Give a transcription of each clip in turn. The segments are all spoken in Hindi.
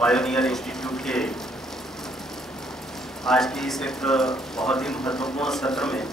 पायोनियर इंस्टीट्यूट के आज की इस एक बहुत ही महत्वपूर्ण सत्र में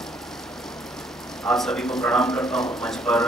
आप सभी को प्रणाम करता हूँ। मंच पर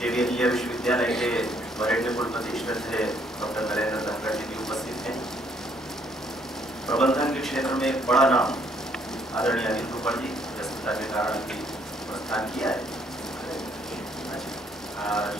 देवीय विश्वविद्यालय के वरेण्य कुलपति श्रद्धे डॉक्टर नरेंद्र धनखड़ जी भी उपस्थित हैं प्रबंधन के क्षेत्र में एक बड़ा नाम आदरणीय अनिल दुपड़ जी व्यस्तता के कारण भी प्रस्थान किया है।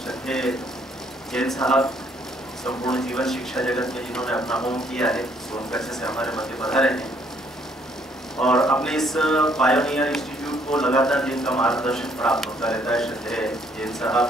श्रद्धे जैन साहब संपूर्ण जीवन शिक्षा जगत में जिन्होंने अपना होम किया है सोनकच्छ से हमारे मध्य बढ़ा रहे हैं। और अपने इस पायोनियर इंस्टीट्यूट को लगातार जिनका मार्गदर्शन प्राप्त होता रहता है श्रद्धे जैन साहब।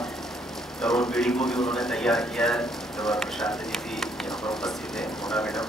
तरुण पीढ़ी को भी उन्होंने तैयार किया है। जवाहर प्रशांत जी भी यहाँ पर उपस्थित है, मोना मैडम।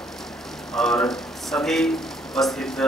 और सभी उपस्थित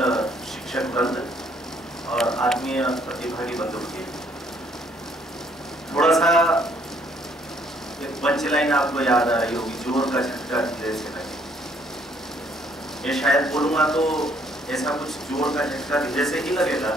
शिक्षक वृंद और आत्मीय प्रतिभागी बंधु के थोड़ा सा एक पंच लाइन आपको याद आ रही होगी, ज़ोर का झटका धीरे से लगे। ये शायद बोलूँगा तो ऐसा कुछ ज़ोर का झटका धीरे से ही लगेगा,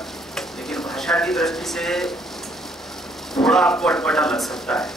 लेकिन भाषा की दृष्टि से थोड़ा आपको अटपटा लग सकता है।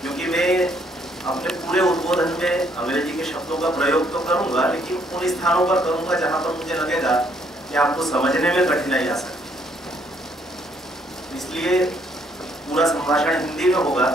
क्योंकि मैं अपने पूरे उद्बोधन में अंग्रेज़ी के शब्दों का प्रयोग तो करूँगा, लेकिन उन स्थानों पर करूँगा जहाँ पर मुझे लगेगा कि आपको समझने में कठिनाई आ सकती है। इसलिए पूरा संभाषण हिंदी में होगा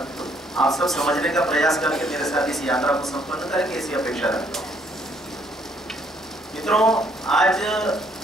आप सब समझने का प्रयास करके मेरे साथ इस यात्रा को संपन्न करेंगे ऐसी अपेक्षा रखता हूँ। मित्रों, आज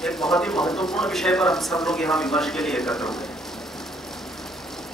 एक बहुत ही महत्वपूर्ण विषय पर हम सब लोग यहाँ विमर्श के लिए एकत्र हुए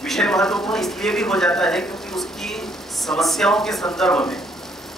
विषय महत्वपूर्ण इसलिए भी हो जाता है क्योंकि उसकी समस्याओं के संदर्भ में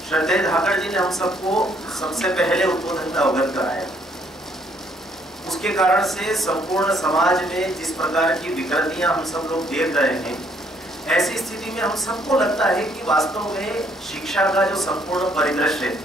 श्रद्धेय धाकड़ जी ने हम सबको सबसे पहले उद्बोधन का अवगत कराया। उसके कारण से संपूर्ण समाज में जिस प्रकार की विकृतियाँ हम सब लोग देख रहे हैं ऐसी स्थिति में हम सबको लगता है कि वास्तव में शिक्षा का जो संपूर्ण परिदृश्य है,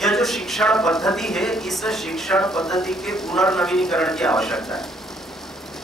यह जो शिक्षण पद्धति है, इस शिक्षण पद्धति के पुनर्नवीनीकरण की आवश्यकता है।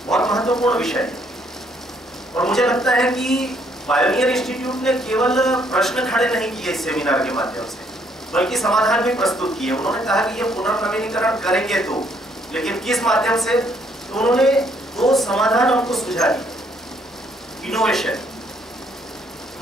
बहुत महत्वपूर्ण विषय है। और मुझे लगता है कि पायोनियर इंस्टीट्यूट ने केवल प्रश्न खड़े नहीं किए सेमिनार के माध्यम से, बल्कि समाधान भी प्रस्तुत किए। उन्होंने कहा कि यह पुनर्नवीनीकरण करेंगे तो लेकिन किस माध्यम से? तो उन्होंने दो समाधान हमको सुझा दिए इनोवेशन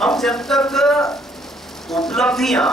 हम जब तक उपलब्धियाँ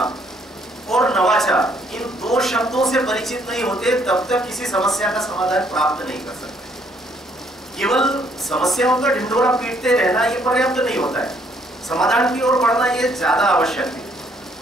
और नवाचार इन दो शब्दों से परिचित नहीं होते, तब तक किसी समस्या का समाधान प्राप्त नहीं कर सकते। केवल समस्याओं का ढिंडोरा पीटते रहना ये पर्याप्त नहीं होता है। समाधान की ओर बढ़ना ये ज़्यादा आवश्यक है।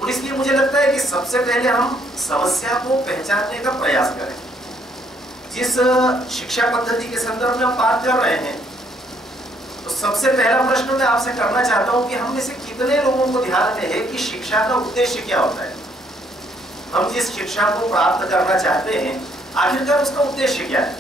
और इसलिए मुझे लगता है कि सबसे पहले हम समस्या को पहचानने का प्रयास करें। जिस शिक्षा पद्धति के संदर्भ में हम बात कर रहे हैं सबसे पहला प्रश्न मैं आपसे करना चाहता हूँ कि हम में से कितने लोगों को ध्यान में है कि शिक्षा का उद्देश्य क्या होता है? हम जिस शिक्षा को प्राप्त करना चाहते हैं, आखिरकार उसका उद्देश्य क्या है?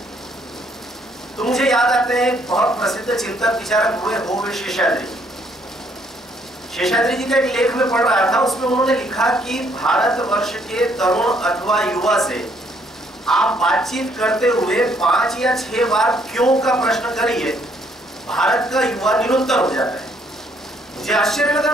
तो मुझे याद आते हैं, बहुत प्रसिद्ध चिंतक विचारक हुए हो, वे शेषाद्री शेषाद्री जी का एक लेख में पढ़ रहा था, उसमें उन्होंने लिखा कि भारत वर्ष के तरुण अथवा युवा से आप बातचीत करते हुए पाँच या छह बार क्यों का प्रश्न करिए भारत का युवा निरुत्तर हो जाता है। मुझे आश्चर्य लगा।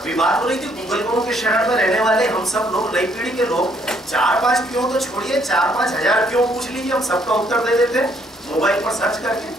अभी बात हो रही थी गूगल गुरु के शरण में रहने वाले हम सब लोग, नई पीढ़ी के लोग। चार पाँच क्यों तो छोड़िए, चार पाँच हज़ार क्यों पूछ लीजिए, हम सबका उत्तर दे देते मोबाइल पर सर्च करके।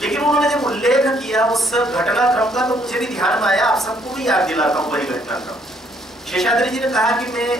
लेकिन उन्होंने जब उल्लेख किया उस घटनाक्रम का तो मुझे भी ध्यान में आया, आप सबको भी याद दिलाता हूँ वही घटनाक्रम। शेषाद्री जी ने कहा कि मैं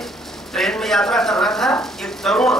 ट्रेन में यात्रा कर रहा था, एक तरुण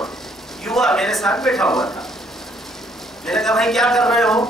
युवा मेरे साथ बैठा हुआ था। मैंने कहा, भाई, क्या कर रहे हो?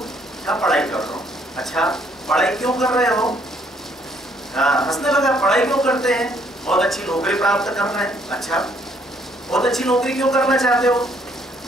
क्या पढ़ाई कर रहा हूँ. अच्छा पढ़ाई क्यों कर रहे हो? हंसने लगा, पढ़ाई क्यों करते हैं? बहुत अच्छी नौकरी प्राप्त कर रहे हैं. अच्छा बहुत अच्छी नौकरी क्यों करना चाहते हो?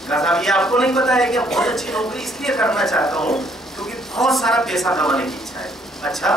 साहब, ये आपको नहीं पता है कि बहुत अच्छी नौकरी इसलिए करना चाहता हूँ क्योंकि बहुत सारा पैसा कमाने की इच्छा है। अच्छा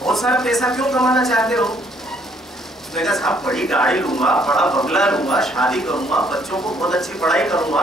बहुत सारा पैसा क्यों कमाना चाहते हो? उसने कहा, साहब, बड़ी गाड़ी लूँगा, बड़ा बंगला लूँगा, शादी करूँगा, बच्चों को बहुत अच्छी पढ़ाई करूँगा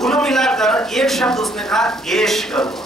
कुल मिलाकर एक शब्द उसने कहा, ऐश करूँगा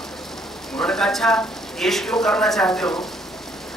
उन्होंने कहा अच्छा ऐश क्यों करना चाहते हो?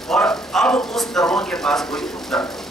और अब उस तरुण के पास कोई उत्तर नहीं।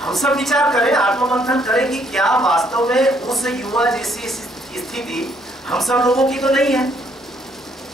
हम सब विचार करें, आत्ममंथन करें कि क्या वास्तव में उस युवा जैसी स्थिति हम सब लोगों की तो नहीं है।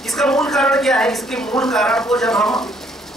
इसका मूल कारण क्या है? इसके मूल कारण को जब हम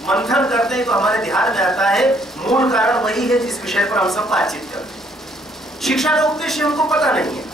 मंथन करते हैं तो हमारे ध्यान में आता है, मूल कारण वही है जिस विषय पर हम सब बातचीत करते हैं। शिक्षा का उद्देश्य हमको पता नहीं है।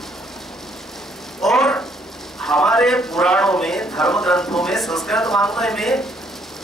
और हमारे पुराणों में धर्म ग्रंथों में, संस्कृत वांग्मय में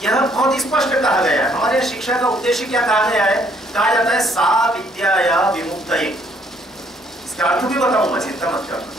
यह बहुत स्पष्ट कहा गया है। हमारे शिक्षा का उद्देश्य क्या कहा गया है? कहा जाता है, सा विद्या या विमुक्त इसका अर्थ भी बताऊँगा, चिंता मत करना।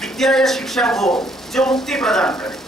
विद्या या शिक्षा वो जो मुक्ति प्रदान करे।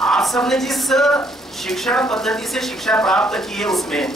आप सबने जिस शिक्षण पद्धति से शिक्षा प्राप्त की है उसमें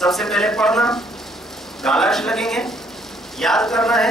सबसे पहले पढ़ना, गालाश लगेंगे, याद करना है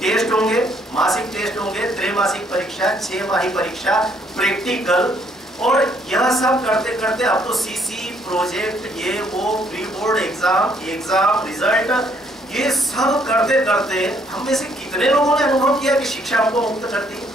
टेस्ट होंगे, मासिक टेस्ट होंगे, त्रैमासिक परीक्षा, छह माही परीक्षा प्रैक्टिकल और यह सब करते करते अब तो सीसी प्रोजेक्ट ये वो pre board exam exam result ये सब करते करते हम में से कितने लोगों ने अनुभव किया कि शिक्षा हमको मुक्त करती है?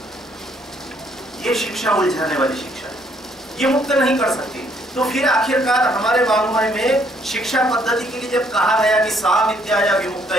ये शिक्षा उलझाने वाली शिक्षा है। ये मुक्त नहीं कर सकती। तो फिर आखिरकार हमारे वांग्मय में शिक्षा पद्धति के लिए जब कहा गया कि सा विद्या या विमुक्त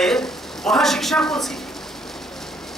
वह शिक्षा कौन सी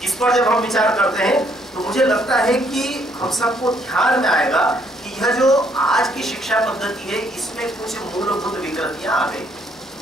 इस पर जब हम विचार करते हैं तो मुझे लगता है कि हम सबको ध्यान में आएगा कि यह जो आज की शिक्षा पद्धति है, इसमें कुछ मूलभूत विकृतियाँ आ गई।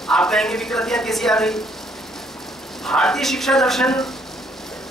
आप कहेंगे, विकृतियाँ कैसी आ गई? भारतीय शिक्षा दर्शन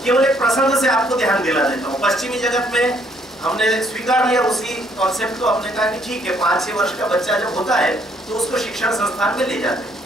केवल एक प्रसंग से आपको ध्यान दिला देता हूँ। पश्चिमी जगत में हमने स्वीकार लिया उसी कॉन्सेप्ट को, हमने कहा कि ठीक है, पाँच छह वर्ष का बच्चा जब होता है तो उसको शिक्षण संस्थान में ले जाते हैं।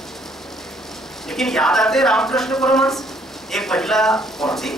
लेकिन याद आते रामकृष्ण परमहंस? एक महिला पहुँची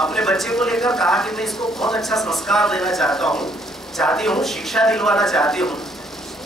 अपने बच्चे को लेकर कहा कि मैं इसको बहुत अच्छा संस्कार देना चाहता हूँ, चाहती हूँ, शिक्षा दिलवाना चाहती हूँ।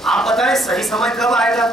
आप बताएँ, सही समय कब आएगा?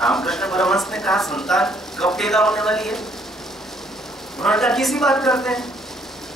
रामकृष्ण परमहंस ने कहा, संतान कब पैदा होने वाली है? उन्होंने कहा किसी बात करते हैं?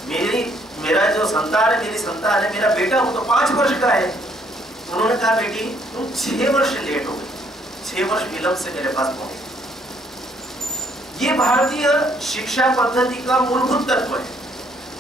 मेरी, मेरा जो संतान है, मेरी संतान है, मेरा बेटा वो तो पाँच वर्ष का है। उन्होंने कहा, बेटी, तुम छह वर्ष लेट हो गई छह वर्ष विलंब से मेरे पास पहुँचे। ये भारतीय शिक्षा पद्धति का मूलभूत तत्व है।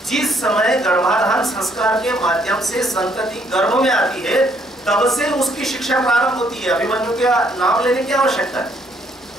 जिस समय गर्भाधान संस्कार के माध्यम से संतति गर्भ में आती है, तब से उसकी शिक्षा प्रारंभ होती है। अभिमन्यु का नाम लेने की आवश्यकता है?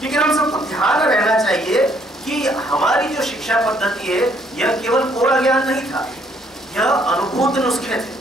लेकिन हम सबको ध्यान रहना चाहिए कि हमारी जो शिक्षा पद्धति है, यह केवल कोरा ज्ञान नहीं था, यह अनुभूत नुस्खे थे,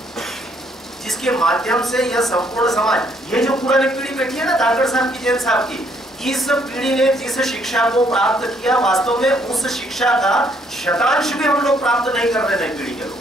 जिसके माध्यम से यह संपूर्ण समाज, ये जो पुरानी पीढ़ी बैठी है ना डॉक्टर साहब की, जैन साहब की इस पीढ़ी ने जिस शिक्षा को प्राप्त किया, वास्तव में उस शिक्षा का शतांश भी हम लोग प्राप्त नहीं कर रहे नई पीढ़ी के लोग।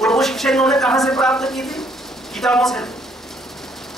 और वो शिक्षा इन्होंने कहाँ से प्राप्त की थी? किताबों से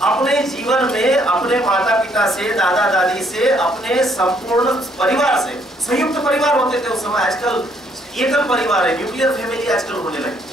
अपने जीवन में अपने माता पिता से दादा दादी से, अपने संपूर्ण परिवार से, संयुक्त परिवार होते थे उस समय, आजकल एकल परिवार है, न्यूक्लियर फैमिली आजकल होने लगी।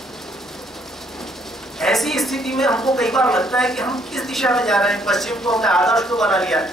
ऐसी स्थिति में हमको कई बार लगता है कि हम किस दिशा में जा रहे हैं? पश्चिम को हमने आदर्श को बना लिया।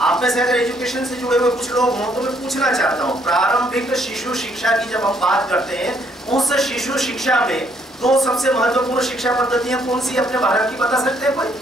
आप में से अगर एजुकेशन से जुड़े हुए कुछ लोग हों तो मैं पूछना चाहता हूँ, प्रारंभिक शिशु शिक्षा की जब हम बात करते हैं, उस शिशु शिक्षा में दो सबसे महत्वपूर्ण शिक्षा पद्धतियाँ कौन सी अपने भारत की बता सकते हैं कोई?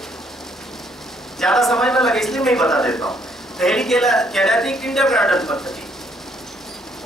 ज़्यादा समय ना लगे, इसलिए मैं बता देता हूँ। पहली कहलाती है किंडर गार्डन पद्धति,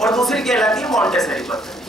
और दूसरी कहलाती है मॉन्टेसरी पद्धति।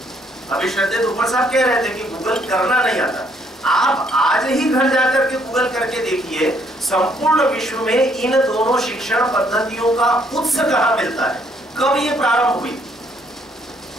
अभी श्रद्धे दुपर साहब कह रहे थे कि गूगल करना नहीं आता। आप आज ही घर जाकर के गूगल करके देखिए, संपूर्ण विश्व में इन दोनों शिक्षण पद्धतियों का उत्स कहा मिलता है? कब ये प्रारंभ हुई?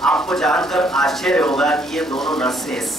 आपको जानकर आश्चर्य होगा कि ये दोनों नर्सेस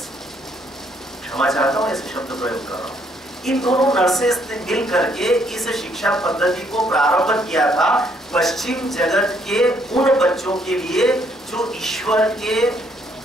क्षमा चाहता हूँ ऐसे शब्द प्रयोग कर रहा हूँ। इन दोनों नर्सेस ने मिल करके इस शिक्षा पद्धति को प्रारंभ किया था पश्चिम जगत के उन बच्चों के लिए जो ईश्वर के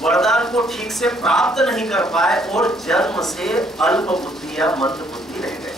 वरदान को ठीक से प्राप्त नहीं कर पाए और जन्म से अल्प बुद्धि या मंद बुद्धि रह गए।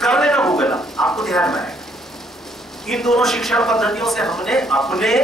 कर लेना गूगल आपको ध्यान में आएगा। इन दोनों शिक्षा पद्धतियों से हमने अपने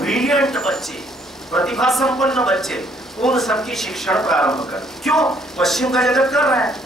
ब्रिलियंट बच्चे प्रतिभा संपन्न बच्चे, उन सबकी शिक्षण प्रारंभ कर क्यों? पश्चिम का जगत कर रहा है।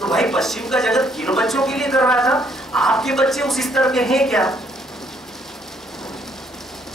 तो भाई, पश्चिम का जगत किन बच्चों के लिए कर रहा था? आपके बच्चे उस स्तर के हैं क्या?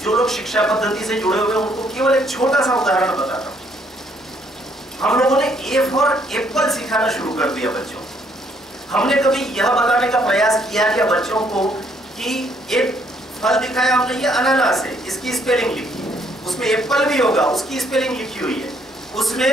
जो लोग शिक्षा पद्धति से जुड़े हुए उनको केवल एक छोटा सा उदाहरण बताता हूँ। हम लोगों ने ए फॉर एप्पल सिखाना शुरू कर दिया बच्चों। हमने कभी यह बताने का प्रयास किया क्या बच्चों को कि एक फल दिखाया हमने, ये अनानास है, इसकी स्पेलिंग लिखी है। उसमें एप्पल भी होगा, उसकी स्पेलिंग लिखी हुई है। उसमें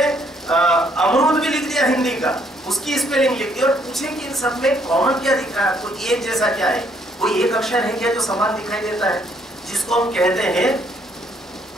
अमरूद भी लिख दिया हिंदी का, उसकी स्पेलिंग लिख दी। और पूछे कि इन सब में कॉमन क्या दिख रहा है कोई एक जैसा क्या है? कोई एक अक्षर है क्या जो समान दिखाई देता है? जिसको हम कहते हैं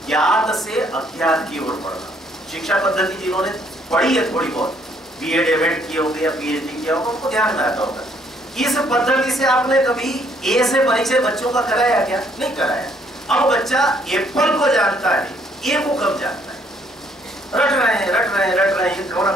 ज्ञात से अज्ञात की ओर बढ़ना। शिक्षा पद्धति जिन्होंने पढ़ी है थोड़ी बहुत बी एड एम किए होंगे या पीएचडी किया होगा, उनको ध्यान में आता होगा। इस पद्धति से आपने कभी ए से परिचय बच्चों का कराया क्या? नहीं कराया। अब बच्चा एप्पल को जानता है ए को कब जानता है? रट रहे हैं, रट रहे हैं, रट रहे हैं कौन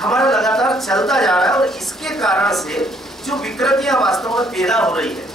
हमारा लगातार चलता जा रहा है और इसके कारण से जो विकृतियाँ वास्तव में पैदा हो रही है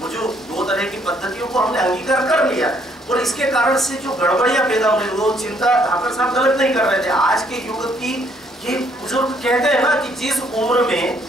वो जो दो तरह की पद्धतियों को हमने अंगीकार कर लिया, और इसके कारण से जो गड़बड़ियाँ पैदा हुई, वो चिंता ठाकर साहब गलत नहीं कर रहे थे। आज के युग की ये बुज़ुर्ग कहते हैं ना कि जिस उम्र में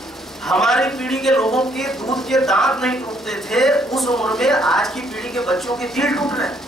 हमारी पीढ़ी के लोगों के दूध के दांत नहीं टूटते थे, उस उम्र में आज की पीढ़ी के बच्चों के दिल टूट रहे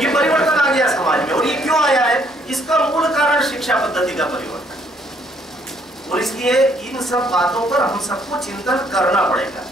ये परिवर्तन आ गया समाज में, और ये क्यों आया है? इसका मूल कारण शिक्षा पद्धति का परिवर्तन। और इसलिए इन सब बातों पर हम सबको चिंतन करना पड़ेगा।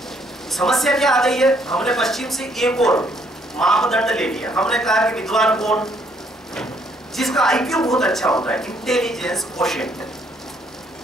समस्या क्या आ गई है? हमने पश्चिम से एक और मापदंड ले लिया। हमने कहा कि विद्वान कौन जिसका आईक्यू बहुत अच्छा होता है इंटेलिजेंस क्वेश्चन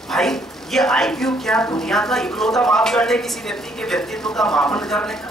भाई, ये आईक्यू क्या दुनिया का इकलौता मापदंड है किसी व्यक्ति के व्यक्तित्व का मापन करने का?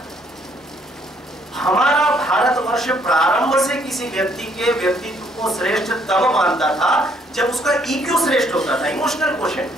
हमारा भारतवर्ष प्रारंभ से किसी व्यक्ति के व्यक्तित्व को श्रेष्ठ तब मानता था जब उसका ईक्यू श्रेष्ठ होता था इमोशनल क्वेश्चन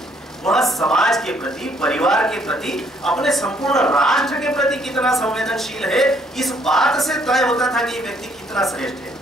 वह समाज के प्रति, परिवार के प्रति, अपने संपूर्ण राष्ट्र के प्रति कितना संवेदनशील है, इस बात से तय होता था कि ये व्यक्ति कितना श्रेष्ठ है।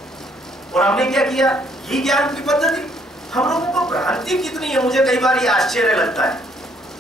और हमने क्या किया? ये ज्ञान की पद्धति। हम लोगों को भ्रांति कितनी है, मुझे कई बार ये आश्चर्य लगता है।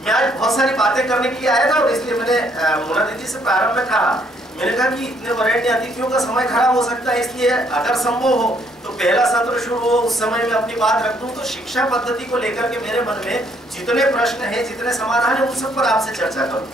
मैं आज बहुत सारी बातें करने के लिए आया था और इसलिए मैंने मोना दीदी से प्रारंभ में कहा मैंने कहा कि इतने वरेण्य अतिथियों का समय खराब हो सकता है, इसलिए अगर संभव हो तो पहला सत्र शुरू हो, उस समय में अपनी बात रख दूँ तो शिक्षा पद्धति को लेकर के मेरे मन में जितने प्रश्न हैं, जितने समाधान है, उन सब पर आपसे चर्चा करूँ।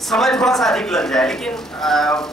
समय थोड़ा सा अधिक लग जाए, लेकिन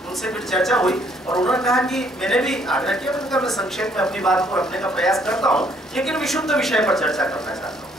उनसे फिर चर्चा हुई, और उन्होंने कहा कि मैंने भी आग्रह किया, मैंने मैं संक्षेप में अपनी बात को रखने का प्रयास करता हूँ, लेकिन विशुद्ध विषय पर चर्चा करना चाहता हूँ।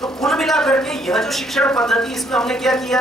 तो कुल मिलाकर के यह जो शिक्षण पद्धति, इसमें हमने क्या किया?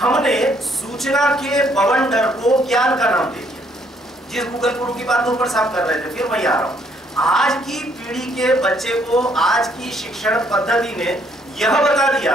हमने सूचना के बवंडर को ज्ञान का नाम दे दिया। जिस गूगल गुरु की बात ऊपर साफ़ कर रहे थे, फिर वही आ रहा हूँ। आज की पीढ़ी के बच्चे को आज की शिक्षण पद्धति ने यह बता दिया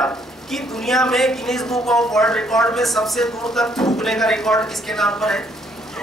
कि दुनिया में Guinness book of world record में सबसे दूर तक थूकने का रिकॉर्ड किसके नाम पर है?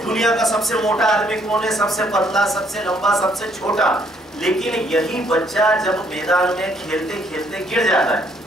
दुनिया का सबसे मोटा आदमी कौन है? सबसे पतला, सबसे लंबा, सबसे छोटा। लेकिन यही बच्चा जब मैदान में खेलते खेलते गिर जाता है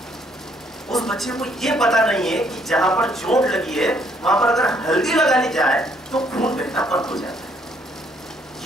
उस बच्चे को ये पता नहीं है कि जहाँ पर चोट लगी है, वहाँ पर अगर हल्दी लगानी जाए तो खून बहना बंद हो जाता है।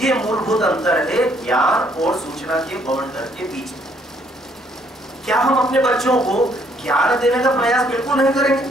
ये मूलभूत अंतर है ज्ञान और सूचना के बवंडर के बीच में। क्या हम अपने बच्चों को ज्ञान देने का प्रयास बिल्कुल नहीं करेंगे?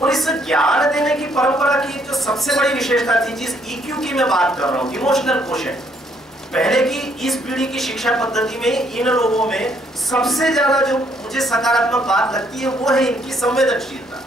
और इस ज्ञान देने की परंपरा की जो सबसे बड़ी विशेषता थी, जिस ईक्यू की मैं बात कर रहा हूँ इमोशनल क्वेश्चन पहले की इस पीढ़ी की शिक्षा पद्धति में इन लोगों में सबसे ज़्यादा जो मुझे सकारात्मक बात लगती है, वो है इनकी संवेदनशीलता।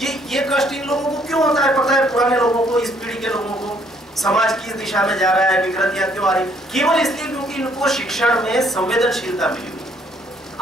ये ये कष्ट इन लोगों को क्यों होता है? पता है पुराने लोगों को, इस पीढ़ी के लोगों को समाज किस दिशा में जा रहा है विकृतियाँ क्यों आ रही? केवल इसलिए क्योंकि इनको शिक्षण में संवेदनशीलता मिली हुई।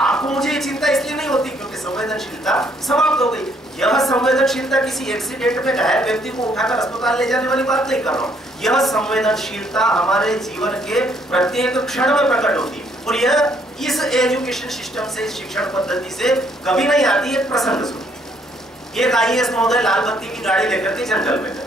आपको मुझे ये चिंता इसलिए नहीं होती क्योंकि संवेदनशीलता समाप्त हो गई। यह संवेदनशीलता किसी एक्सीडेंट में घायल व्यक्ति को उठाकर अस्पताल ले जाने वाली बात नहीं कर रहा हूँ। यह संवेदनशीलता हमारे जीवन के प्रत्येक क्षण में प्रकट होती है। और यह इस एजुकेशन सिस्टम से, शिक्षण पद्धति से कभी नहीं आती है प्रसंग सुनिए। एक आई महोदय लाल बत्ती की गाड़ी लेकर के जंगल में गए।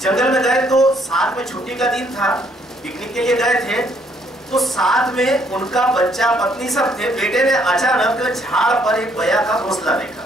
जंगल में गए तो साथ में छुट्टी का दिन था पिकनिक के लिए गए थे। तो साथ में उनका बच्चा, पत्नी सब थे, बेटे ने अचानक झाड़ पर एक बया का घोंसला देखा।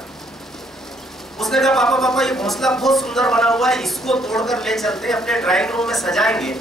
उसने कहा, पापा पापा, ये घोंसला बहुत सुंदर बना हुआ है, इसको तोड़कर ले चलते हैं अपने ड्राइंग रूम में सजाएँगे।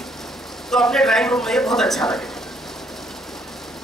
तो अपने ड्राइंग रूम में ये बहुत अच्छा लगेगा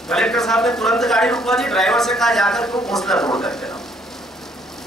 कलेक्टर साहब ने तुरंत गाड़ी रुकवा दी, ड्राइवर से कहा, जाकर के घोंसला तोड़ करके लाओ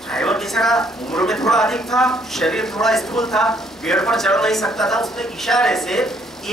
ड्राइवर बेचारा उम्र में थोड़ा अधिक था, शरीर थोड़ा स्थूल था, पेड़ पर चढ़ नहीं सकता था, उसने इशारे से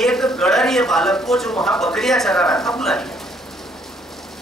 एक गड़रिए बालक को जो वहाँ बकरियाँ चरा रहा था बुला लिया।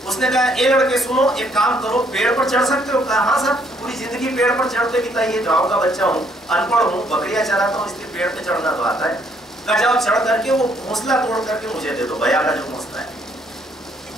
उसने कहा, ए लड़के, सुनो, एक काम करो, पेड़ पर चढ़ सकते हो? कहा हाँ सर, पूरी ज़िंदगी पेड़ पर चढ़ते बिताइए गाँव का बच्चा हूँ, अनपढ़ हूँ, बकरिया चराता हूँ, इसलिए पेड़ पर चढ़ना तो आता है। कहा, जाओ, चढ़ करके वो घोसला तोड़ करके मुझे दे दो, भैया का जो घोसला है।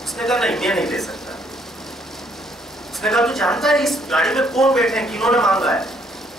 उसने कहा, नहीं, मैं नहीं दे सकता। उसने कहा, तू जानता है इस गाड़ी में कौन बैठे हैं, किन्होंने मांगा है?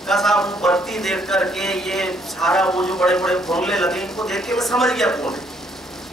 कहा, साहब, वो बत्ती देख करके ये सारा वो जो बड़े बड़े भोंगले लगे, इनको देख के मैं समझ गया कौन है।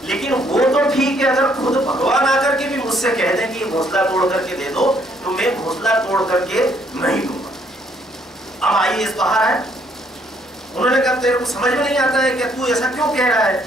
लेकिन वो तो ठीक है, अगर खुद भगवान आकर के भी मुझसे कह दें कि घोसला तोड़ करके दे दो तो मैं घोसला तोड़ करके नहीं दूँगा। अब आइए इस बाहर है। उन्होंने कहा, तेरे को समझ में नहीं आता है क्या तू ऐसा क्यों कह रहा है?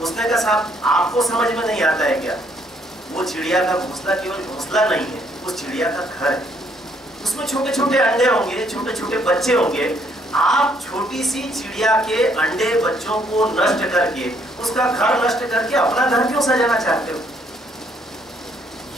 उसने कहा, साहब, आपको समझ में नहीं आता है क्या? वो चिड़िया का घोसला केवल घोसला नहीं है, उस चिड़िया का घर है। उसमें छोटे छोटे अंडे होंगे छोटे छोटे बच्चे होंगे आप छोटी सी चिड़िया के अंडे बच्चों को नष्ट करके, उसका घर नष्ट करके अपना घर क्यों सजाना चाहते हो?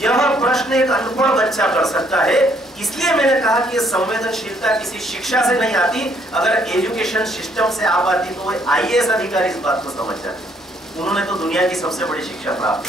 यह प्रश्न एक अनपढ़ बच्चा कर सकता है। इसलिए मैंने कहा कि संवेदनशीलता किसी शिक्षा से नहीं आती। अगर एजुकेशन सिस्टम से आप आती तो आईएएस अधिकारी इस बात को समझ जाते। उन्होंने तो दुनिया की सबसे बड़ी शिक्षा प्राप्त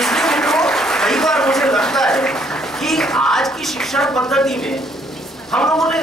इसलिए मित्रों, कई बार मुझे लगता है कि आज की शिक्षण पद्धति में हम लोगों ने,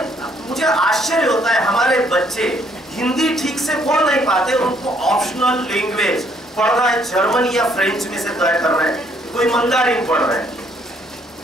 मुझे आश्चर्य होता है, हमारे बच्चे हिंदी ठीक से बोल नहीं पाते, उनको ऑप्शनल लैंग्वेज पढ़ रहा है जर्मन या फ्रेंच में से तय कर रहे हैं, कोई मंदारिन पढ़ रहे हैं।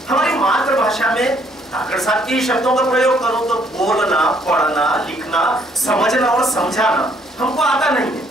हमारी मातृभाषा में धाकड़ साहब के शब्दों का प्रयोग करो तो बोलना, पढ़ना, लिखना, समझना और समझाना हमको आता नहीं है।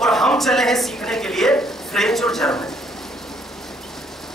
और हम चले हैं सीखने के लिए फ्रेंच और जर्मन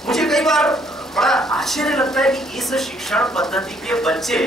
मुझे कई बार बड़ा आश्चर्य लगता है कि इस शिक्षण पद्धति के बच्चे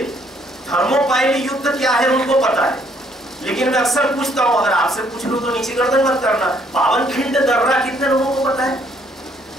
थर्मोपाइल युद्ध क्या है उनको पता है। लेकिन मैं अक्सर पूछता हूँ, अगर आपसे पूछ लू तो नीचे गर्दन मत करना। पावन खिंड दर्रा कितने लोगों को पता है?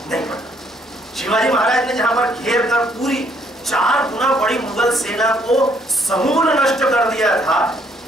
नहीं पता। शिवाजी महाराज ने जहाँ पर घेर कर पूरी चार गुना बड़ी मुगल सेना को समूल नष्ट कर दिया था,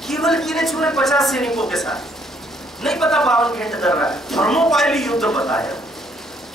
केवल गिने चुने पचास सैनिकों के साथ। नहीं पता पावन खिंड दर्रा। थर्मोपाइल युद्ध है।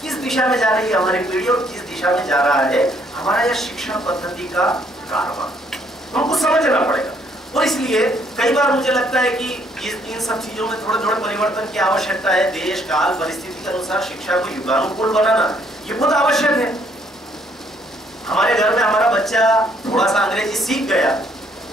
किस दिशा में जा रही है हमारी पीढ़ी और किस दिशा में जा रहा है हमारा यह शिक्षा पद्धति का कारवा हमको समझना पड़ेगा। और इसलिए कई बार मुझे लगता है कि इस इन सब चीज़ों में थोड़े थोड़े परिवर्तन की आवश्यकता है। देश, काल, परिस्थिति के अनुसार शिक्षा को युगानुकूल बनाना, ये बहुत आवश्यक है। हमारे घर में हमारा बच्चा थोड़ा सा अंग्रेज़ी सीख गया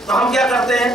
तो हम क्या करते हैं?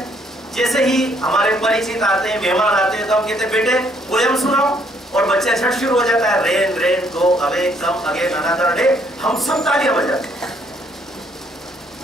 जैसे ही हमारे परिचित आते हैं, मेहमान आते हैं तो हम कहते बेटे, पोयम सुनाओ। और बच्चा झट शुरू हो जाता है, rain rain go away, come again another day हम सब तालियाँ बजाते हैं।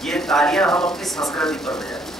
ये तालियाँ हम अपनी संस्कृति पर बजाते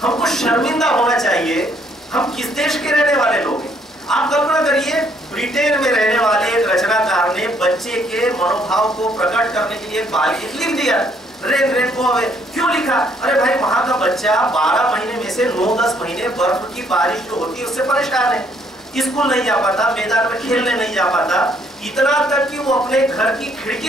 हमको शर्मिंदा होना चाहिए, हम किस देश के रहने वाले लोग हैं? आप कल्पना करिए, ब्रिटेन में रहने वाले एक रचनाकार ने बच्चे के मनोभाव को प्रकट करने के लिए बालिक लिख दिया। रेन रेन को अवे, क्यों लिखा? अरे भाई, वहाँ का बच्चा 12 महीने में से 9-10 महीने बर्फ़ की बारिश जो होती है, उससे परेशान है। स्कूल नहीं जा पाता, मैदान में खेलने नहीं जा पाता। इतना तक कि वो अपने घर की खिड़की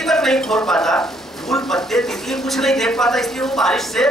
तक नहीं खोल पाता। धूल पत्ते तितली कुछ नहीं देख पाता, इसलिए वो बारिश से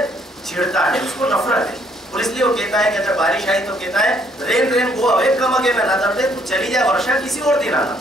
छिड़ता है, उसको नफरत है। और इसलिए वो कहता है कि अगर बारिश आई तो कहता है, rain rain go away come again मैं ना दर्दे तू चली जाए वर्षा किसी और दिन आना।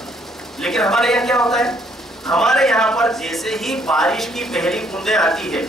लेकिन हमारे यहाँ क्या होता है? हमारे यहाँ पर जैसे ही बारिश की पहली बूंदे आती है,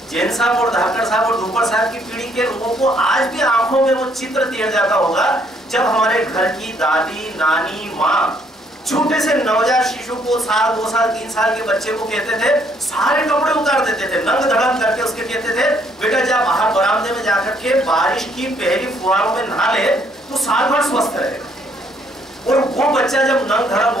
जैन साहब और धाकर साहब और धूपर साहब की पीढ़ी के लोगों को आज भी आँखों में वो चित्र दिया जाता होगा जब हमारे घर की दादी, नानी, माँ छोटे से नवजात शिशु को साल, दो साल, तीन साल के बच्चे को कहते थे, सारे कपड़े उतार देते थे, नंग धड़म करके उसके कहते थे, बेटा जब बाहर बरामदे में जाकर के बारिश की पहली फुहारों में नहा ले तो साल भर स्वस्थ रहेगा। और वो बच्चा जब नंग धड़म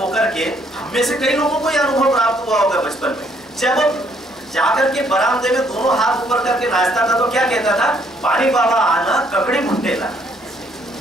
होकर के, हमें से कई लोगों को यह अनुभव प्राप्त हुआ होगा बचपन में। जब जाकर के बरामदे में दोनों हाथ ऊपर करके नाचता था तो क्या कहता था पानी बाबा आना, ककड़ी भुट्टे ला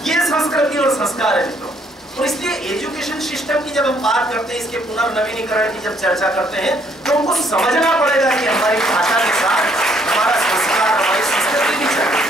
ये संस्कृति और संस्कार है मित्रों। तो इसलिए एजुकेशन सिस्टम की जब हम बात करते हैं, इसके पुनर्नवीनीकरण की जब चर्चा करते हैं तो उनको समझना पड़ेगा कि हमारी भाषा के साथ हमारा संस्कार, हमारी संस्कृति भी चाहिए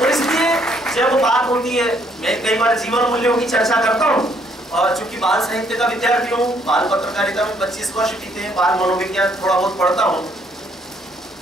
और इसलिए जब बात होती है, मैं कई बार जीवन मूल्यों की चर्चा करता हूँ, और चूँकि बाल साहित्य का विद्यार्थी हूँ, बाल पत्रकारिता में 25 वर्ष बीते हैं, बाल मनोविज्ञान थोड़ा बहुत पढ़ता हूँ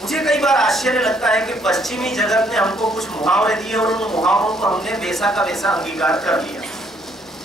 मुझे कई बार आश्चर्य लगता है कि पश्चिमी जगत ने हमको कुछ मुहावरे दिए और उन मुहावरों को हमने वैसा का वैसा अंगीकार कर लिया।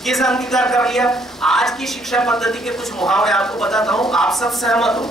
कैसे अंगीकार कर लिया? आज की शिक्षा पद्धति के कुछ मुहावरे आपको बताता हूँ, आप सब सहमत हो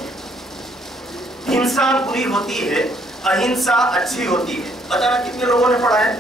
हिंसा बुरी होती है, अहिंसा अच्छी होती है। बताना कितने लोगों ने पढ़ा है?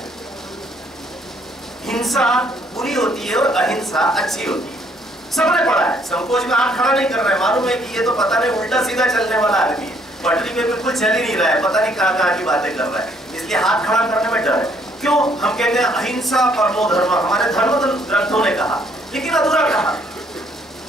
हिंसा बुरी होती है और अहिंसा अच्छी होती है। सबने पढ़ा है। संकोच में आँख खड़ा नहीं कर रहे, मालूम है कि ये तो पता नहीं, उल्टा सीधा चलने वाला आदमी है। पटरी में बिल्कुल चल ही नहीं रहा है, पता नहीं कहाँ कहाँ की बातें कर रहा है। इसलिए हाथ खड़ा करने में डर है। क्यों? हम कहते हैं अहिंसा परमो धर्म। हमारे धर्म ग्रंथों ने कहा, लेकिन अधूरा कहा।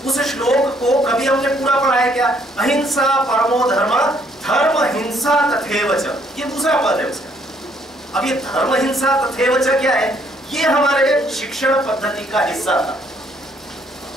उस श्लोक को कभी हमने पूरा पढ़ा है क्या? अहिंसा परमो धर्म धर्म हिंसा तथेव ये दूसरा पद है उसका। अब ये धर्म हिंसा तथेव क्या है? ये हमारे शिक्षण पद्धति का हिस्सा था।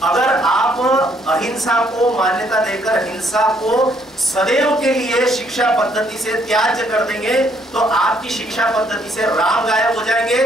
अगर आप अहिंसा को मान्यता देकर हिंसा को सदैव के लिए शिक्षा पद्धति से त्याज कर देंगे तो आपकी शिक्षा पद्धति से राम गायब हो जाएँगे,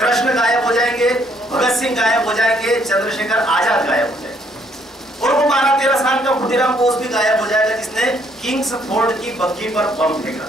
कृष्ण गायब हो जाएँगे, भगत सिंह गायब हो जाएँगे, चंद्रशेखर आज़ाद गायब हो जाएँगे। और वो बारह तेरह साल का खुदीराम बोस भी गायब हो जाएगा, जिसने किंग्स फोर्ड की बग्घी पर बम फेंका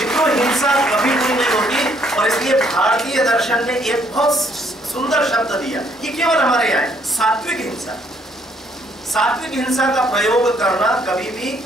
मित्रों, हिंसा कभी पूरी नहीं होती, और इसलिए भारतीय दर्शन ने एक बहुत सुंदर शब्द दिया। ये केवल हमारे यहाँ सात्विक हिंसा। सात्विक हिंसा का प्रयोग करना कभी भी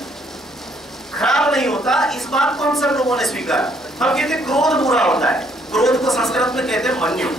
खराब नहीं होता। इस बात को हम सब लोगों ने स्वीकार। हम कहते क्रोध बुरा होता है। क्रोध को संस्कृत में कहते हैं मन्यु।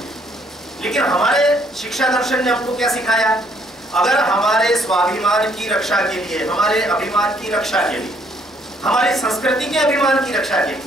लेकिन हमारे शिक्षा दर्शन ने हमको क्या सिखाया? अगर हमारे स्वाभिमान की रक्षा के लिए, हमारे अभिमान की रक्षा के लिए, हमारी संस्कृति के अभिमान की रक्षा के लिए,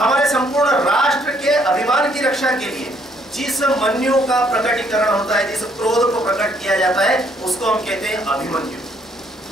हमारे संपूर्ण राष्ट्र के अभिमान की रक्षा के लिए जिस मन्यु का प्रकटीकरण होता है जिस क्रोध को प्रकट किया जाता है उसको हम कहते हैं अभिमन्यु।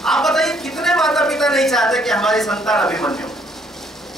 आप बताइए कितने माता पिता नहीं चाहते कि हमारी संतान अभिमन्यु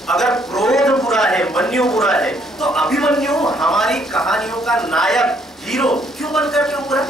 अगर क्रोध बुरा है मन्यु बुरा है तो अभिमन्यु हमारी कहानियों का नायक हीरो क्यों बनकर के उभरा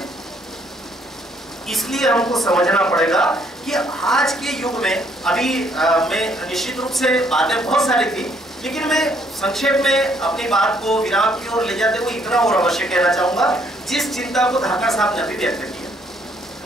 इसलिए हमको समझना पड़ेगा कि आज के युग में अभी आ, मैं निश्चित रूप से बातें बहुत सारी थी लेकिन मैं संक्षेप में अपनी बात को विराम की ओर ले जाते हुए इतना और अवश्य कहना चाहूँगा, जिस चिंता को धाका साहब ने अभी व्यक्त किया।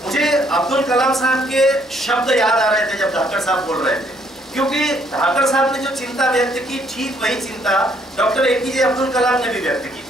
मुझे अब्दुल कलाम साहब के शब्द याद आ रहे थे जब धाकर साहब बोल रहे थे। क्योंकि धाकर साहब ने जो चिंता व्यक्त की, ठीक वही चिंता डॉक्टर एपीजे अब्दुल कलाम ने भी व्यक्त की।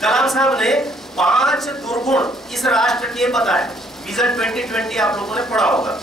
कलाम साहब ने पाँच दुर्गुण इस राष्ट्र के बताए। विजन 2020 आप लोगों ने पढ़ा होगा।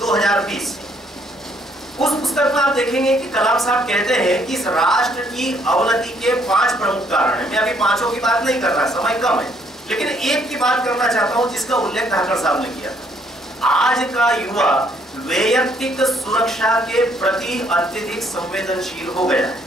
2020 उस पुस्तक में आप देखेंगे कि कलाम साहब कहते हैं कि इस राष्ट्र की अवनति के पाँच प्रमुख कारण हैं। मैं अभी पाँचों की बात नहीं कर रहा, समय कम है। लेकिन एक की बात करना चाहता हूँ, जिसका उल्लेख धाकर साहब ने किया आज का युवा वैयक्तिक सुरक्षा के प्रति अत्यधिक संवेदनशील हो गया है।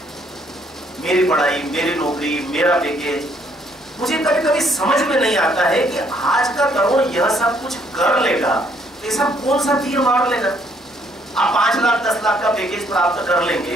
मेरी पढ़ाई, मेरी नौकरी, मेरा पैकेज मुझे कभी कभी समझ में नहीं आता है कि आज का तरुण यह सब कुछ कर लेगा तो ऐसा कौन सा तीर मार लेगा? आप पाँच लाख, दस लाख का पैकेज प्राप्त कर लेंगे।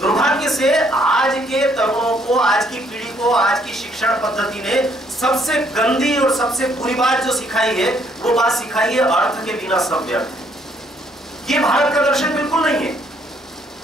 दुर्भाग्य से आज के तरुणों को, आज की पीढ़ी को, आज की शिक्षण पद्धति ने सबसे गंदी और सबसे बुरी बात जो सिखाई है, वो बात सिखाई है अर्थ के बिना व्यर्थ ये भारत का दर्शन बिल्कुल नहीं है।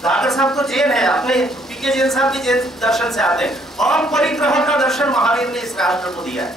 दादर साहब तो जैन है, अपने पीके जैन साहब भी जैन दर्शन से आते हैं। अपरिग्रह का दर्शन महावीर ने इस राष्ट्र को दिया है।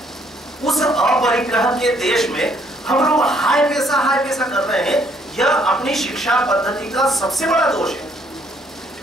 उस अपरिग्रह के देश में हम लोग हाय पैसा हाय पैसा कर रहे हैं। यह अपनी शिक्षा पद्धति का सबसे बड़ा दोष है।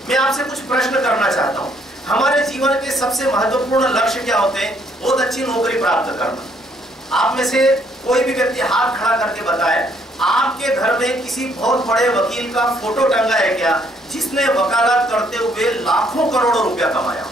मैं आपसे कुछ प्रश्न करना चाहता हूँ। हमारे जीवन के सबसे महत्वपूर्ण लक्ष्य क्या होते हैं? बहुत अच्छी नौकरी प्राप्त करना। आप में से कोई भी व्यक्ति हाथ खड़ा करके बताए, आपके घर में किसी बहुत बड़े वकील का फ़ोटो टंगा है क्या, जिसने वकालत करते हुए लाखों करोड़ों रुपया कमाया?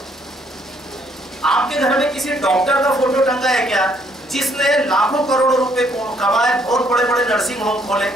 आपके घर में किसी डॉक्टर का फ़ोटो टंगा है क्या, जिसने लाखों करोड़ों रुपए कमाए, बहुत बड़े बड़े नर्सिंग होम खोले?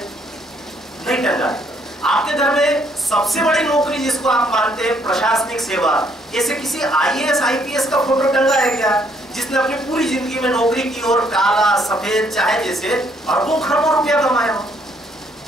नहीं टंगा है आपके घर में सबसे बड़ी नौकरी जिसको आप मानते हैं, प्रशासनिक सेवा। ऐसे किसी आईएएस आईपीएस का फ़ोटो टंगा है क्या? जिसने अपनी पूरी ज़िंदगी में नौकरी की और काला, सफ़ेद, चाहे जैसे अरबों खरबों रुपया कमाया हो।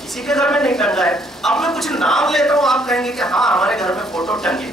किसी के घर में नहीं टंगा है। अब मैं कुछ नाम लेता हूँ, आप कहेंगे कि हाँ हमारे घर में फ़ोटो टंगे।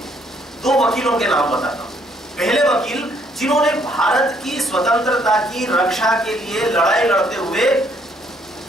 दो वकीलों के नाम बताता हूँ। पहले वकील, जिन्होंने भारत की स्वतंत्रता की रक्षा के लिए लड़ाई लड़ते हुए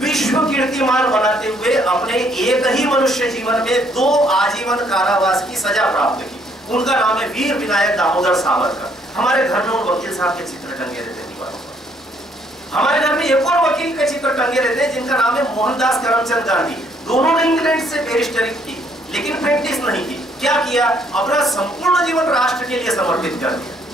विश्व कीर्तिमान बनाते हुए अपने एक ही मनुष्य जीवन में दो आजीवन कारावास की सजा प्राप्त की। उनका नाम है वीर विनायक दामोदर सावरकर। हमारे घर में उन वकील साहब के चित्र टंगे रहते दीवारों पर। हमारे घर में एक और वकील के चित्र टंगे रहते हैं, जिनका नाम है मोहनदास करमचंद गांधी। दोनों ने इंग्लैंड से बैरिस्टरी की, लेकिन प्रैक्टिस नहीं की। क्या किया? अपना संपूर्ण जीवन राष्ट्र के लिए समर्पित कर दिया।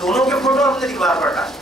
दोनों के फ़ोटो अपने दीवार पर डाले।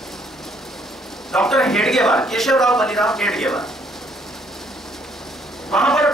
डॉक्टर हेडगेवार केशव राव बलिराम हेडगेवार। वहाँ पर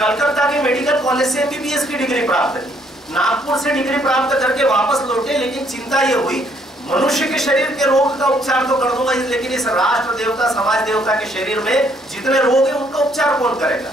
कलकत्ता के मेडिकल कॉलेज से एमबीबीएस की डिग्री प्राप्त की। नागपुर से डिग्री प्राप्त करके वापस लौटे, लेकिन चिंता ये हुई, मनुष्य के शरीर के रोग का उपचार तो कर दूँगा, लेकिन इस राष्ट्र देवता, समाज देवता के शरीर में जितने रोग है, उनका उपचार कौन करेगा?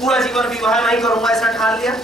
पूरा जीवन विवाह नहीं करूँगा, ऐसा ठान लिया।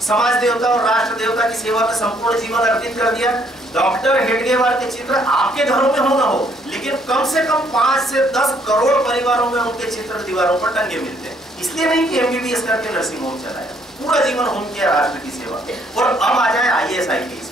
समाज देवता और राष्ट्र देवता की सेवा में संपूर्ण जीवन अर्पित कर दिया। डॉक्टर हेडगेवार के चित्र आपके घरों में हो ना हो, लेकिन कम से कम पाँच से दस करोड़ परिवारों में उनके चित्र दीवारों पर टंगे मिलते हैं। इसलिए नहीं कि एमबीबीएस करके नर्सिंग होम चलाया पूरा जीवन होम किया राष्ट्र की सेवा और अब आ जाए आईएएस आईपीएस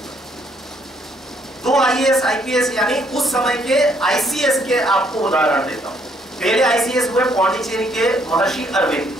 दो आईएएस आईपीएस यानी उस समय के आईसीएस के आपको उदाहरण देता हूँ। पहले आईसीएस हुए पौंडीचेरी के महर्षि अरविंद।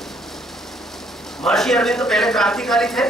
महर्षि अरविंद तो पहले क्रांतिकारी थे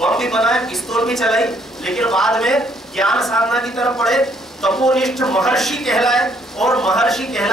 बम भी बनाए पिस्तौल भी चलाई, लेकिन बाद में ज्ञान साधना की तरफ़ बढ़े, तपोनिष्ठ महर्षि कहलाए और महर्षि कहलाने के बाद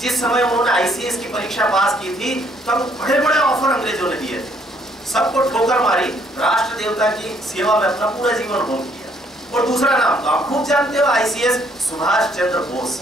जिस समय उन्होंने आईसीएस की परीक्षा पास की थी, तब बड़े बड़े ऑफ़र अंग्रेज़ों ने दिए थे। सबको ठोकर मारी, राष्ट्र देवता की सेवा में अपना पूरा जीवन होम किया और दूसरा नाम तो आप खूब जानते हो आईसीएस सुभाष चंद्र बोस।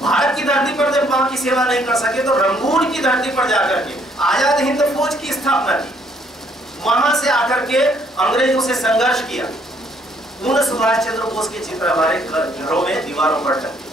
भारत की धरती पर जब माँ की सेवा नहीं कर सके तो रंगून की धरती पर जाकर के आज़ाद हिंद फौज की स्थापना की। वहाँ से आकर के अंग्रेज़ों से संघर्ष किया। उन सुभाष चंद्र बोस के चित्र हमारे घरों में, दीवारों पर टंगे।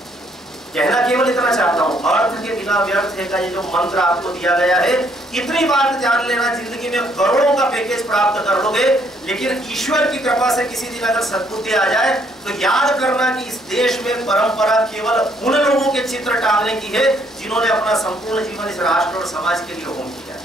कहना केवल इतना चाहता हूँ। अर्थ के बिना व्यर्थ है का ये जो मंत्र आपको दिया गया है, इतनी बात जान लेना, ज़िंदगी में करोड़ों का पैकेज प्राप्त कर लोगे, लेकिन ईश्वर की कृपा से किसी दिन अगर सद्बुद्धि आ जाए तो याद करना कि इस देश में परंपरा केवल उन लोगों के चित्र टांगने की है, जिन्होंने अपना संपूर्ण जीवन इस राष्ट्र और समाज के लिए होम किया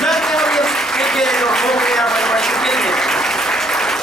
न केवल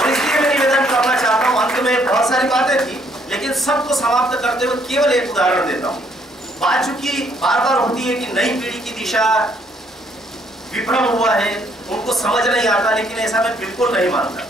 इसलिए मैं निवेदन करना चाहता हूँ, अंत में बहुत सारी बातें थी लेकिन सबको समाप्त करते हुए केवल एक उदाहरण देता हूँ। बात चूँकि बार बार होती है कि नई पीढ़ी की दिशा विभ्रम हुआ है, उनको समझ नहीं आता, लेकिन ऐसा मैं बिल्कुल नहीं मानता।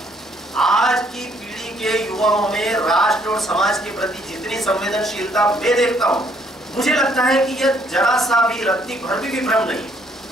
आज की पीढ़ी के युवाओं में राष्ट्र और समाज के प्रति जितनी संवेदनशीलता मैं देखता हूँ, मुझे लगता है कि यह जरा सा भी रत्ती भर भी विभ्रम नहीं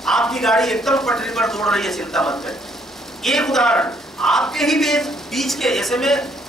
आपकी गाड़ी एकदम पटरी पर दौड़ रही है, चिंता मत करें एक उदाहरण, आपके ही बीच के ऐसे में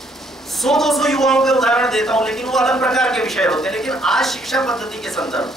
सौ दो सौ युवाओं के उदाहरण देता हूँ, लेकिन वो अलग प्रकार के विषय होते हैं। लेकिन आज शिक्षा पद्धति के संदर्भ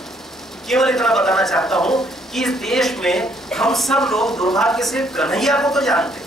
केवल इतना बताना चाहता हूँ कि इस देश में हम सब लोग दुर्भाग्य से कन्हैया को तो जानते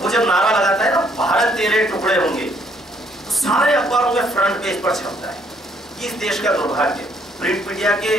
वो जब नारा लगाता है ना, भारत तेरे टुकड़े होंगे तो सारे अखबारों में फ्रंट पेज पर छपता है इस देश का दुर्भाग्य। प्रिंट मीडिया के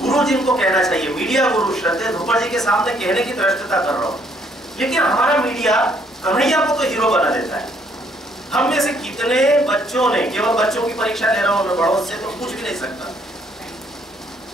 गुरु जिनको कहना चाहिए, मीडिया गुरु श्रद्धे धुपर जी के सामने कहने की दृष्टता कर रहा हूँ। लेकिन हमारा मीडिया कन्हैया को तो हीरो बना देता है। हम में से कितने बच्चों ने, केवल बच्चों की परीक्षा ले रहा हूँ मैं, बड़ों से तो कुछ भी नहीं सकता।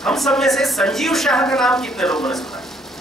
हम सब में से संजीव शाह का नाम कितने लोगों ने सुना?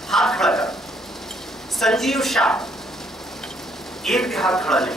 हाथ खड़ा कर। संजीव शाह। एक भी हाथ खड़ा नहीं।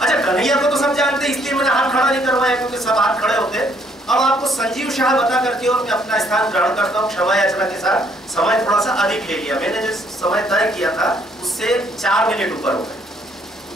अच्छा कन्हैया को तो सब जानते इसलिए मैंने हाथ खड़ा नहीं करवाया, क्योंकि सब हाथ खड़े होते अब आपको संजीव शाह बता करके और मैं अपना स्थान ग्रहण करता हूँ क्षमा याचना के साथ। समय थोड़ा सा अधिक ले लिया। मैंने जो समय तय किया था, उससे चार मिनट ऊपर हो गए।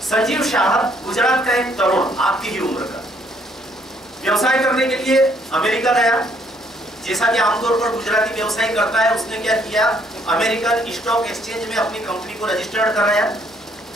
संजीव शाह, गुजरात का एक तरुण, आपकी ही उम्र का। व्यवसाय करने के लिए अमेरिका गया। जैसा कि आमतौर पर गुजराती व्यवसाय करता है, उसने क्या किया? अमेरिकन स्टॉक एक्सचेंज में अपनी कंपनी को रजिस्टर्ड कराया।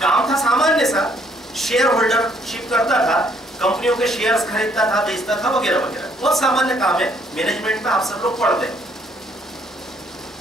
काम था सामान्य सा। शेयर होल्डर होल्डरशिप करता था, कंपनियों के शेयर्स खरीदता था, बेचता था, वगैरह वगैरह। बहुत सामान्य काम है। मैनेजमेंट में आप सब लोग पढ़ते हैं।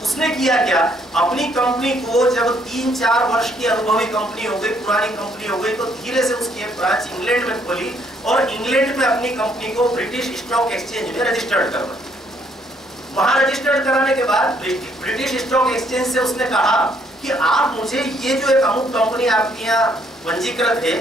उसने किया क्या? अपनी कंपनी को जब तीन चार वर्ष की अनुभवी कंपनी हो गई, पुरानी कंपनी हो गई तो धीरे से उसकी एक ब्रांच इंग्लैंड में खोली और इंग्लैंड में अपनी कंपनी को ब्रिटिश स्टॉक एक्सचेंज में रजिस्टर्ड करवा वहाँ रजिस्टर्ड कराने के बाद ब्रिटिश स्टॉक एक्सचेंज से उसने कहा कि आप मुझे ये जो एक अमुक कंपनी आपके यहाँ पंजीकृत है,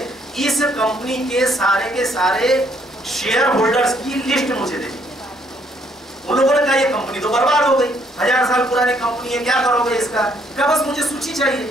इस कंपनी के सारे के सारे शेयर होल्डर्स की लिस्ट मुझे दे ये कंपनी तो बर्बाद हो गई। हज़ार साल पुरानी कंपनी है, क्या करोगे इसका? क्या बस मुझे सूची चाहिए?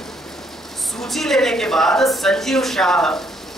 सूची लेने के बाद संजीव शाह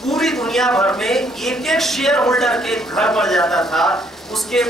पूरी दुनिया भर में एक एक शेयर होल्डर के घर पर जाता था। उसके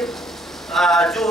जो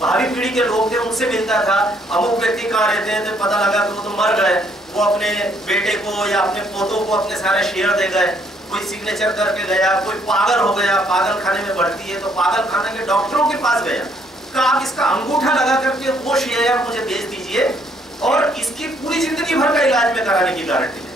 भावी पीढ़ी के लोग थे, उनसे मिलता था। अमुक व्यक्ति कहाँ रहते हैं तो पता लगा कि वो तो मर गए। वो अपने बेटे को या अपने पोतों को अपने सारे शेयर दे गए। कोई सिग्नेचर करके गया, कोई पागल हो गया। पागल खाने में बढ़ती है तो पागल खाने के डॉक्टरों के पास गया। का आप इसका अंगूठा लगा करके वो शेयर मुझे बेच दीजिए और इसकी पूरी ज़िंदगी भर का इलाज में कराने की गारंटी है।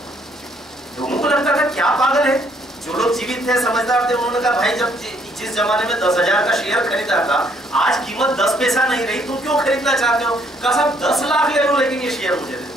लोगों को लगता था क्या पागल है? जो लोग जीवित थे, समझदार थे, उन्होंने कहा, भाई, जब जिस जमाने में दस हज़ार का शेयर खरीदा था, आज कीमत दस पैसा नहीं रही, तुम क्यों खरीदना चाहते हो? कहा साहब दस लाख ले लो, लेकिन ये शेयर मुझे दे।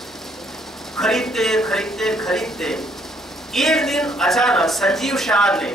खरीदते खरीदते खरीदते, एक दिन अचानक संजीव शाह ने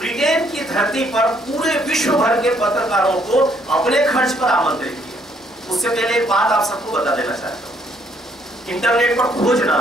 ब्रिटेन की धरती पर पूरे विश्व भर के पत्रकारों को अपने खर्च पर आमंत्रित किया। उससे पहले एक बात आप सबको बता देना चाहता हूँ। इंटरनेट पर खोजना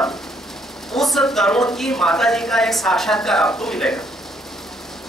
उस तरुण की माता जी का एक साक्षात्कार आपको मिलेगा।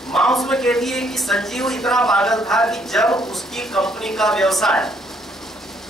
माँ उसमें कहती है कि संजीव इतना पागल था कि जब उसकी कंपनी का व्यवसाय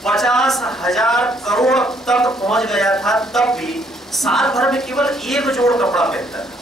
पचास हज़ार करोड़ तक पहुँच गया था, तब भी साल भर में केवल एक जोड़ कपड़ा पहनता था।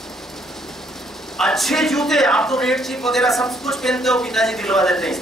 अच्छे जूते आप तो रेड चीप वगैरह सब कुछ पहनते हो, पिताजी दिलवा देते हैं।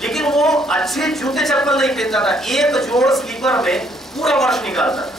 लेकिन वो अच्छे जूते चप्पल नहीं पहनता था। एक जोड़ स्लीपर में पूरा वर्ष निकालता था।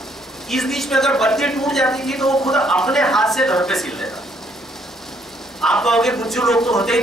इस बीच में अगर बत्ती टूट जाती थी तो वो खुद अपने हाथ से घर पे सिल लेता आप कहोगे, बुच्चू लोग तो होते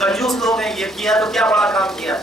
कंजूस लोग हैं, ये किया तो क्या बड़ा काम किया?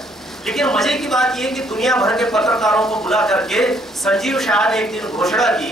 लेकिन मज़े की बात ये कि दुनिया भर के पत्रकारों को बुला करके संजीव शाह ने एक दिन घोषणा की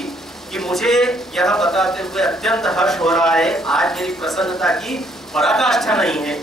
कि मुझे यह बताते हुए अत्यंत हर्ष हो रहा है, आज मेरी प्रसन्नता की पराकाष्ठा नहीं है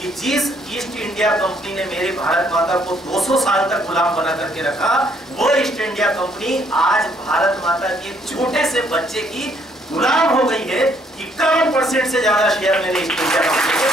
कि जिस ईस्ट इंडिया कंपनी ने मेरे भारत माता को 200 साल तक गुलाम बना करके रखा, वो ईस्ट इंडिया कंपनी आज भारत माता के छोटे से बच्चे की गुलाम हो गई है इक्यावन परसेंट से ज़्यादा शेयर मेरे ईस्ट इंडिया कंपनी को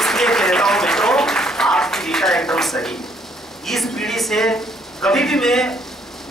इसलिए कहता हूँ मित्रों, आपकी दिशा एकदम सही। इस पीढ़ी से कभी भी मैं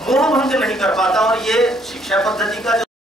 मोह भंग नहीं कर पाता और ये शिक्षा पद्धति का जो